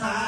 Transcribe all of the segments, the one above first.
ขา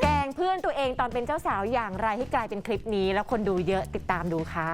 แกงเพื่อนตัวเองตอนเป็นเจ้าสาวอย่างไรให้กลายเป็นคลิปนี้ แล้วคนดูเยอะติดตามดูค่ะ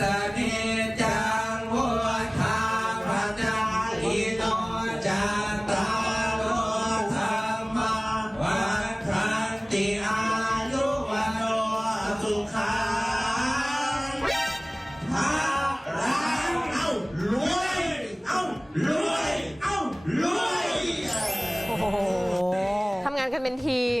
านกันเป็นทีม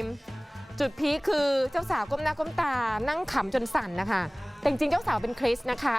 จุดพีคคือเจ้าสาวก้มหน้าก้มตา นั่งขำจนสั่นนะคะ แต่จริงๆเจ้าสาวเป็นคริสต์นะคะ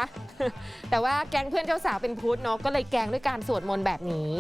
แต่ว่าแก๊งเพื่อนเจ้าสาวเป็นพุทธเนาะก็เลยแกล้งด้วยการสวดมนต์แบบนี้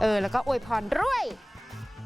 เออแล้วก็อวยพรรวย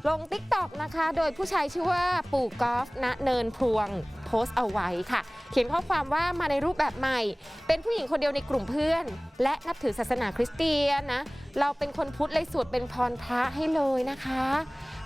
ลงติ๊กตอกนะคะ โดยผู้ชายชื่อว่าปู่กอล์ฟณเนินพรวงโพสต์เอาไว้ค่ะ เขียนข้อความว่ามาในรูปแบบใหม่ เป็นผู้หญิงคนเดียวในกลุ่มเพื่อน และนับถือศาสนาคริสเตียนนะ เราเป็นคนพุทธเลยสวดเป็นพรพระให้เลยนะคะ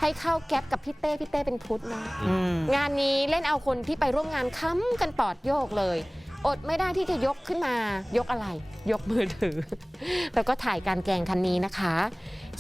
ให้เข้าแก๊ปกับพี่เต้พี่เต้เป็นพุทธเนาะงานนี้เล่นเอาคนที่ไปร่วมงานค้ำกันปอดโยกเลยอดไม่ได้ที่จะยกขึ้นมายกอะไร ยกมือถือ แล้วก็ถ่ายการแกล้งคันนี้นะคะ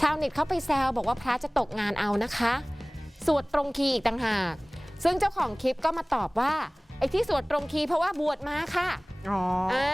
ชาวเน็ตเข้าไปแซวบอกว่าพระจะตกงานเอานะคะ สวดตรงคีย์อีกต่างหาก ซึ่งเจ้าของคลิปก็มาตอบว่าไอ้ที่สวดตรงคีย์เพราะว่าบวชมาค่ะอ๋ออ่า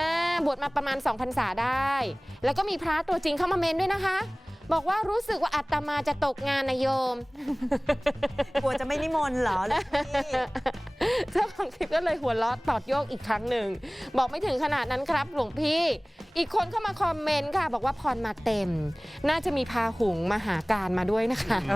บวชมาประมาณ2พรรษาได้ แล้วก็มีพระตัวจริงเข้ามาเมนด้วยนะคะ บอกว่ารู้สึกว่าอาตมาจะตกงานนะโยม กลัวจะไม่นิมนต์เหรอหรือพี่ เจ้าของคลิปก็เลยหัวเราะตอดโยกอีกครั้งหนึ่ง บอกไม่ถึงขนาดนั้นครับ หลวงพี่ อีกคนเข้ามาคอมเมนต์ค่ะ บอกว่าพรมาเต็ม น่าจะมีพาหุงมหาการมาด้วยนะคะเอ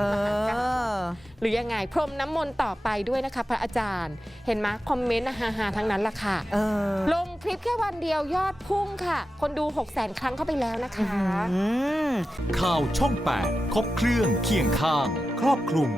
อหรือยังไงพรมน้ำมนต์ต่อไปด้วยนะคะ พระอาจารย์ เห็นไหมคอมเมนต์ฮาๆทั้งนั้นล่ะค่ะ เออลงคลิปแค่วันเดียวยอดพุ่งค่ะ คนดู 6 0 0 0 0 0 ครั้งเข้าไปแล้วนะคะ อืม ข่าวช่อง 8 ครบเครื่องเคียงข้าง ครอบคลุม